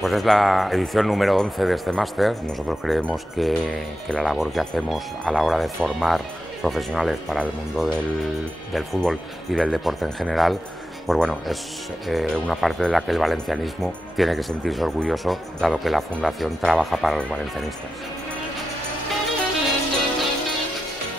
Pues es la edición número 11 de este máster. Nosotros creemos que, la labor que hacemos a la hora de formar profesionales para el mundo del, fútbol y del deporte en general, pues bueno, es eh, una parte de la que el valencianismo tiene que sentirse orgulloso, dado que la Fundación trabaja para los valencianistas.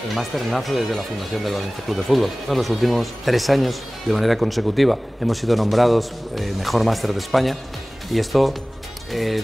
El máster nace desde la fundación del Valencia Club de Fútbol. En los últimos tres años, de manera consecutiva, hemos sido nombrados eh, mejor máster de España y esto eh,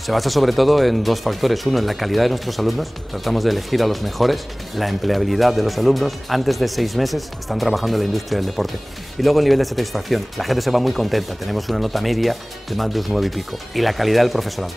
se basa sobre todo en dos factores. Uno, en la calidad de nuestros alumnos. Tratamos de elegir a los mejores, la empleabilidad de los alumnos. Antes de seis meses están trabajando en la industria del deporte. Y luego el nivel de satisfacción. La gente se va muy contenta. Tenemos una nota media de más de un nueve y pico. Y la calidad del profesorado.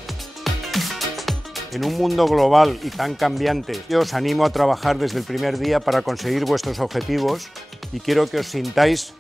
En un mundo global y tan cambiante, yo os animo a trabajar desde el primer día para conseguir vuestros objetivos y quiero que os sintáis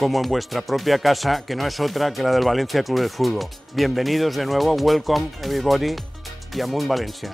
como en vuestra propia casa, que no es otra que la del Valencia Club de Fútbol. Bienvenidos de nuevo, welcome everybody y Amunt Valencia.